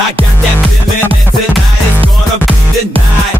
I got that feeling that tonight is gonna be the night.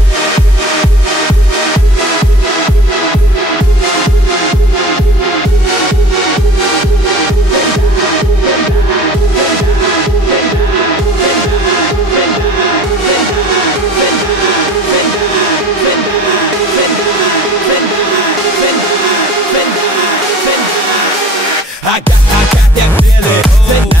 Say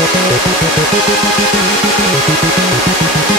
ピピピピピピピピピピピピピピピピ